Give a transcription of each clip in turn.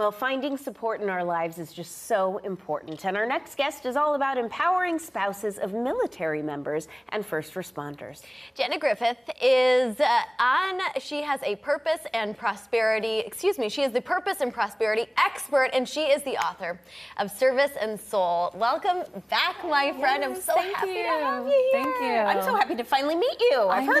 Well, finding support in our lives is just so important. And our next guest is all about empowering spouses of military members and first responders. Jenna Griffith is uh, on, she has a purpose and prosperity, excuse me, she is the purpose and prosperity expert, and she is the author of Service and Soul. Welcome back, my friend. Yes, I'm so thank happy you. to have you here. Thank you. I'm so happy to finally meet you. I've I heard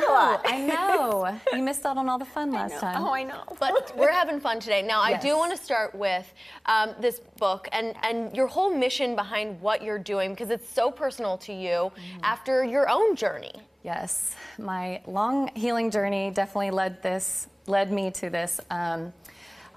know, a lot. I know. You missed out on all the fun last time. Oh, I know. But we're having fun today. Now, I do want to start with um, this book and, and your whole mission behind what you're doing because it's so personal to you Mm-hmm. after your own journey. Yes, my long healing journey definitely led this led me to this. Um,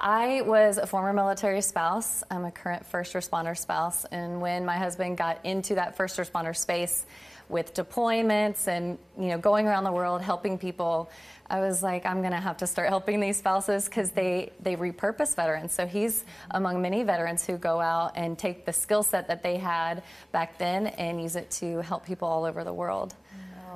I was a former military spouse. I'm a current first responder spouse, and when my husband got into that first responder space with deployments and you know going around the world helping people, I was like, I'm gonna have to start helping these spouses because they they repurpose veterans. So he's among many veterans who go out and take the skill set that they had back then and use it to help people all over the world.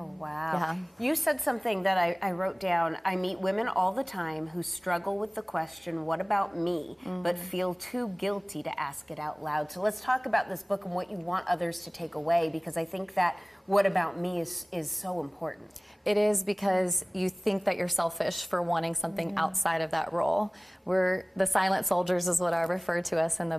Oh, wow. Yeah. You said something that I, I wrote down. I meet women all the time who struggle with the question, what about me? Mm-hmm. But feel too guilty to ask it out loud. So let's talk about this book and what you want others to take away because I think that what about me is, is so important. It is because you think that you're selfish for wanting something mm-hmm. outside of that role. We're the silent soldiers, is what I refer to us in the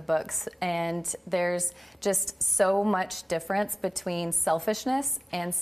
books. And there's just so much difference between selfishness and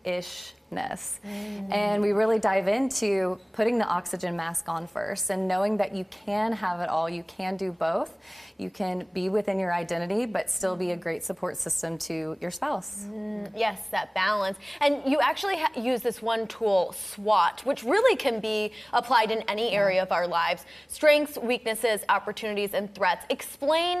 selfishness. Mm. And we really dive into putting the oxygen mask on first and knowing that you can have it all. You can do both. You can be within your identity, but still be a mm. great support system to your spouse. Mm, yes, that balance. And you actually ha- use this one tool, SWOT, which really can be applied in any area of our lives strengths, weaknesses, opportunities, and threats. Explain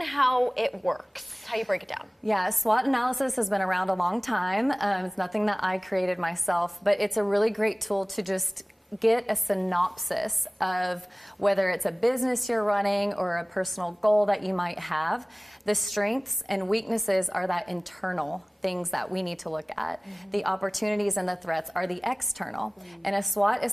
how it works, how you break it down. Yeah, SWOT analysis has been around a long time. Um, it's nothing that I created myself, but it's a really great tool to just get a synopsis of whether it's a business you're running or a personal goal that you might have. The strengths and weaknesses are that internal things that we need to look at. Mm-hmm. The opportunities and the threats are the external. Mm-hmm. And a SWOT is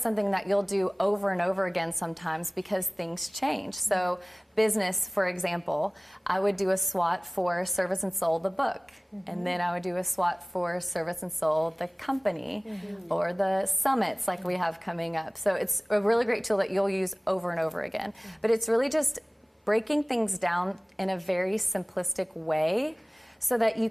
something that you'll do over and over again sometimes because things change. So, mm-hmm. Business, for example, I would do a SWOT for Service and Soul, the book. And mm-hmm. then I would do a SWOT for Service and Soul, the company, mm-hmm. or the summits like we have coming up. So, it's a really great tool that you'll use over and over again. Mm-hmm. But it's really just breaking things down in a very simplistic way so that you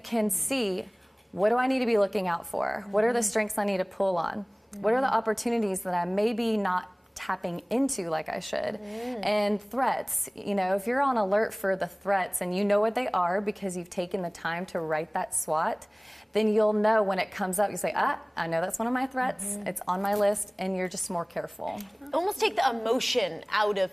can see what do I need to be looking out for? What are the strengths I need to pull on? What are the opportunities that I'm maybe not tapping into like I should? Mm. And threats, you know, if you're on alert for the threats and you know what they are because you've taken the time to write that SWOT, then you'll know when it comes up, you say, ah, I know that's one of my threats. Mm-hmm. It's on my list, and you're just more careful. Almost take the emotion out of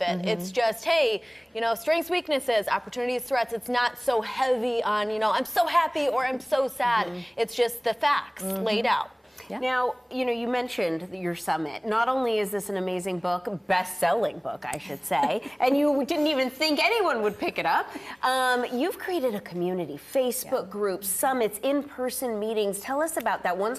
it. It's mm-hmm. just, hey, you know, strengths, weaknesses, opportunities, threats. It's not so heavy on, you know, I'm so happy or I'm so sad. Mm-hmm. It's just the facts laid out. Yeah. Now, you know, you mentioned your summit. Not only is this an amazing book, best-selling book, I should say, and you didn't even think anyone would pick it up. Um, you've created a community, Facebook groups, summits, in-person meetings. Tell us about that. One's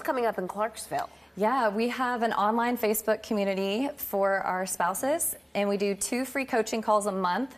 coming up in Clarksville. Yeah, we have an online Facebook community for our spouses, and we do two free coaching calls a month.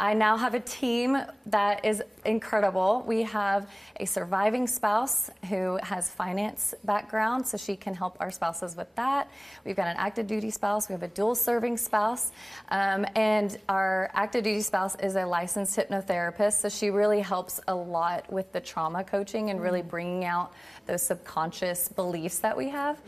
I now have a team that is incredible. We have a surviving spouse who has finance background, so she can help our spouses with that. We've got an active duty spouse. We have a dual serving spouse, um, and our active duty spouse is a licensed hypnotherapist, so she really helps a lot with the trauma coaching and really bringing out those subconscious beliefs that we have.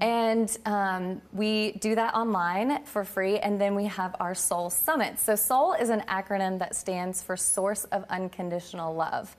And um, we do that online for free. And then we have our Soul Summit. So, Soul is an acronym that stands for Source of Unconditional Love.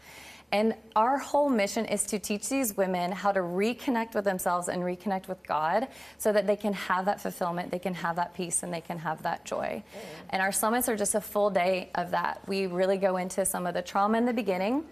And our whole mission is to teach these women how to reconnect with themselves and reconnect with God so that they can have that fulfillment, they can have that peace, and they can have that joy. And our summits are just a full day of that. We really go into some of the trauma in the beginning.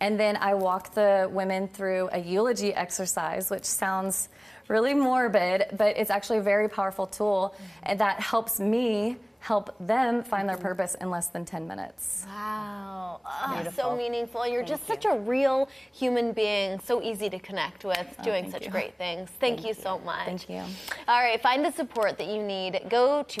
And then I walk the women through a eulogy exercise, which sounds really morbid, but it's actually a very powerful tool and that helps me help them find their purpose in less than 10 minutes. Wow. Oh, so meaningful. You're just such a real human being, so easy to connect with, oh, doing such you. great things. Thank, you so much. Thank you. All right, find the support that you need. Go to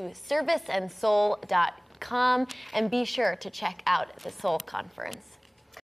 serviceandsoul.com and be sure to check out the Soul Conference.